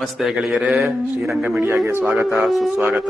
ನಮಸ್ತೆ ಗೆಳೆಯರೇ ಶ್ರೀರಂಗ ಮೀಡಿಯಾಗೆ ಸ್ವಾಗತ, ಸುಸ್ವಾಗತ.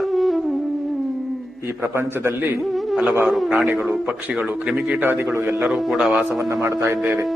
ಈ ಪ್ರಪಂಚದಲ್ಲಿ ಹಲವಾರು ಪ್ರಾಣಿಗಳು, ಪಕ್ಷಿಗಳು, ಕ್ರಿಮಿಕೀಟಾದಿಗಳು ಎಲ್ಲರೂ ಕೂಡ ವಾಸವನ್ನ ಮಾಡ್ತಾ ಇದ್ದೇವೆ.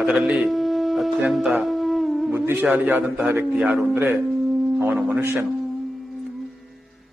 ಅದರಲ್ಲಿ ಅತ್ಯಂತ ಬುದ್ಧಿಶಾಲಿಯಾದಂತಹ ವ್ಯಕ್ತಿ ಯಾರು ಅಂದ್ರೆ ಅವನು ಮನುಷ್ಯನು.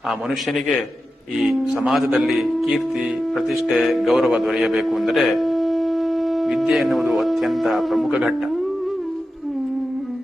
ಆ ಮನುಷ್ಯನಿಗೆ ಈ ಸಮಾಜದಲ್ಲಿ ಕೀರ್ತಿ, ಪ್ರತಿಷ್ಠೆ, ಗೌರವ ದೊರೆಯಬೇಕು ಅಂದರೆ ವಿದ್ಯೆ ಎನ್ನುವುದು ಅತ್ಯಂತ ಪ್ರಮುಖ ಘಟ್ಟ.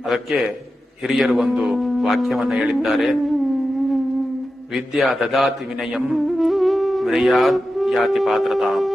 ಅದಕ್ಕೆ ಹಿರಿಯರು ಒಂದು ವಾಕ್ಯವನ್ನು ಹೇಳಿದ್ದಾರೆ. ವಿದ್ಯಾ ದದಾತಿ ವಿನಯಂ ವಿನಯಾದ್ ಯಾತಿ ಪಾತ್ರತಾಂ.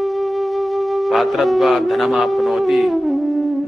ಪಾತ್ರತ್ವ ಧನಮಾಪ್ನೋತಿ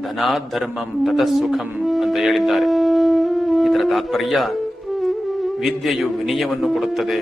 ಧನಾಧರ್ಮಂ ಧರ್ಮಂ ತತಃಸುಖಂ ಅಂತ ಹೇಳಿದ್ದಾರೆ. ಇದರ ತಾತ್ಪರ್ಯ ವಿದ್ಯೆಯು ವಿನಯವನ್ನು ಕೊಡುತ್ತದೆ.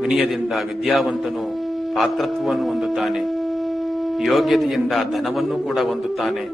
ವಿನಯದಿಂದ ವಿದ್ಯಾವಂತನು ಪಾತ್ರತ್ವವನ್ನು ಹೊಂದುತ್ತಾನೆ. ಯೋಗ್ಯತೆಯಿಂದ ಧನವನ್ನು ಕೂಡ ಹೊಂದುತ್ತಾನೆ.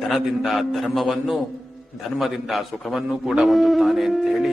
ಧನದಿಂದ ಧರ್ಮವನ್ನು ಧರ್ಮದಿಂದ ಸುಖವನ್ನು ಕೂಡ ಹೊಂದುತ್ತಾನೆ ಅಂತ ಹೇಳಿ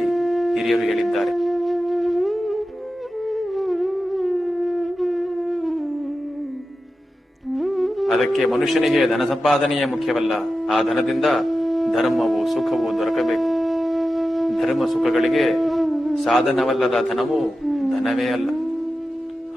ಹಿರಿಯರು ಹೇಳಿದ್ದಾರೆ. ಅದಕ್ಕೆ ಮನುಷ್ಯನಿಗೆ ಧನ ಸಂಪಾದನೆಯೇ ಮುಖ್ಯವಲ್ಲ, ಆ ಧನದಿಂದ ಧರ್ಮವು ಸುಖವು ದೊರಕಬೇಕು. ಧರ್ಮ ಸುಖಗಳಿಗೆ ಸಾಧನವಲ್ಲದ ಧನವು ಧನವೇ ಅಲ್ಲ.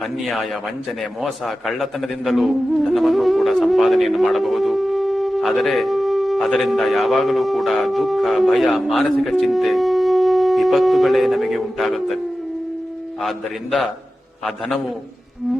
ಅನ್ಯಾಯ, ವಂಚನೆ, ಮೋಸ, ಕಳ್ಳತನದಿಂದಲೂ ಧನವನ್ನು ಕೂಡ ಸಂಪಾದನೆಯನ್ನು ಮಾಡಬಹುದು. ಆದರೆ ಅದರಿಂದ ಯಾವಾಗಲೂ ಕೂಡ ದುಃಖ, ಭಯ, ಮಾನಸಿಕ ಚಿಂತೆ ವಿಪತ್ತುಗಳೇ ನಮಗೆ ಉಂಟಾಗುತ್ತವೆ. ಆದ್ದರಿಂದ ಆ ಧನವು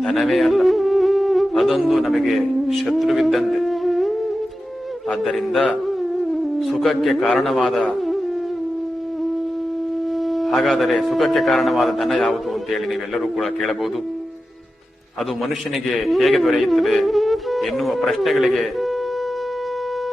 ಧನವೇ ಅಲ್ಲ, ಅದೊಂದು ನಮಗೆ ಶತ್ರುವಿದ್ದಂತೆ. ಆದ್ದರಿಂದ ಸುಖಕ್ಕೆ ಕಾರಣವಾದ ಹಾಗಾದರೆ ಸುಖಕ್ಕೆ ಕಾರಣವಾದ ಧನ ಯಾವುದು ಅಂತೇಳಿ ನೀವೆಲ್ಲರೂ ಕೂಡ ಕೇಳಬಹುದು. ಅದು ಮನುಷ್ಯನಿಗೆ ಹೇಗೆ ದೊರೆಯುತ್ತದೆ ಎನ್ನುವ ಪ್ರಶ್ನೆಗಳಿಗೆ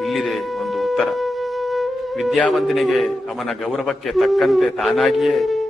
ಇಲ್ಲಿದೆ ಒಂದು ಉತ್ತರ. ವಿದ್ಯಾವಂತನಿಗೆ ಅವನ ಗೌರವಕ್ಕೆ ತಕ್ಕಂತೆ ತಾನಾಗಿಯೇ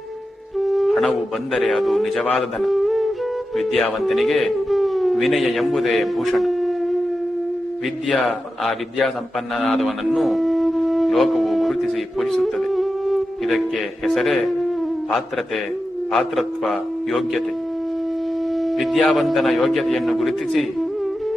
ಹಣವು ಬಂದರೆ ಅದು ನಿಜವಾದ ಧನ. ವಿದ್ಯಾವಂತನಿಗೆ ವಿನಯ ಎಂಬುದೇ ಭೂಷಣ. ವಿದ್ಯಾ, ಆ ವಿದ್ಯಾ ಸಂಪನ್ನನಾದವನನ್ನು ಲೋಕವು ಗುರುತಿಸಿ ಪೂಜಿಸುತ್ತದೆ. ಇದಕ್ಕೆ ಹೆಸರೇ ಪಾತ್ರತೆ, ಪಾತ್ರತ್ವ, ಯೋಗ್ಯತೆ. ವಿದ್ಯಾವಂತನ ಯೋಗ್ಯತೆಯನ್ನು ಗುರುತಿಸಿ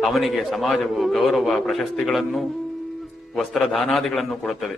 ಅವನಿಗೆ ಸಮಾಜವು ಗೌರವ ಪ್ರಶಸ್ತಿಗಳನ್ನು ವಸ್ತ್ರದಾನಾದಿಗಳನ್ನು ಕೊಡುತ್ತದೆ.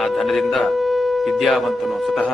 ಆ ಧನದಿಂದ ವಿದ್ಯಾವಂತನು ಸ್ವತಃ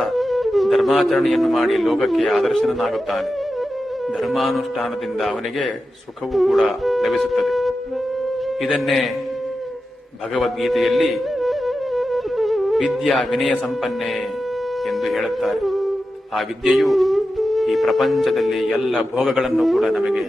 ಧರ್ಮಾಚರಣೆಯನ್ನು ಮಾಡಿ ಲೋಕಕ್ಕೆ ಆದರ್ಶನಾಗುತ್ತಾನೆ ಧರ್ಮಾನುಷ್ಠಾನದಿಂದ ಅವನಿಗೆ ಸುಖವೂ ಕೂಡ ಲಭಿಸುತ್ತದೆ. ಇದನ್ನೇ ಭಗವದ್ಗೀತೆಯಲ್ಲಿ ವಿದ್ಯಾ ವಿನಯ ಸಂಪನ್ನೆ ಎಂದು ಹೇಳುತ್ತಾರೆ. ಆ ವಿದ್ಯೆಯು ಈ ಪ್ರಪಂಚದಲ್ಲಿ ಎಲ್ಲ ಭೋಗಗಳನ್ನು ಕೂಡ ನಮಗೆ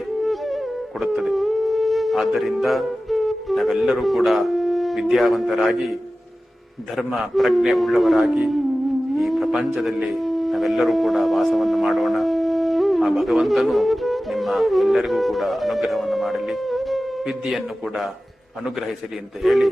ಕೊಡುತ್ತದೆ. ಆದ್ದರಿಂದ ನಾವೆಲ್ಲರೂ ಕೂಡ ವಿದ್ಯಾವಂತರಾಗಿ, ಧರ್ಮ ಪ್ರಜ್ಞೆ ಉಳ್ಳವರಾಗಿ ಈ ಪ್ರಪಂಚದಲ್ಲಿ ನಾವೆಲ್ಲರೂ ಕೂಡ ವಾಸವನ್ನು ಮಾಡೋಣ. ಆ ಭಗವಂತನು ನಿಮ್ಮ ಎಲ್ಲರಿಗೂ ಕೂಡ ಅನುಗ್ರಹವನ್ನು ಮಾಡಲಿ. ವಿದ್ಯೆಯನ್ನು ಕೂಡ ಅನುಗ್ರಹಿಸಲಿ ಅಂತ ಹೇಳಿ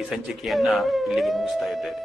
ಈ ಸಂಚಿಕೆಯನ್ನ ಇಲ್ಲಿಗೆ ಮುಗಿಸ್ತಾ ಇದ್ದೇವೆ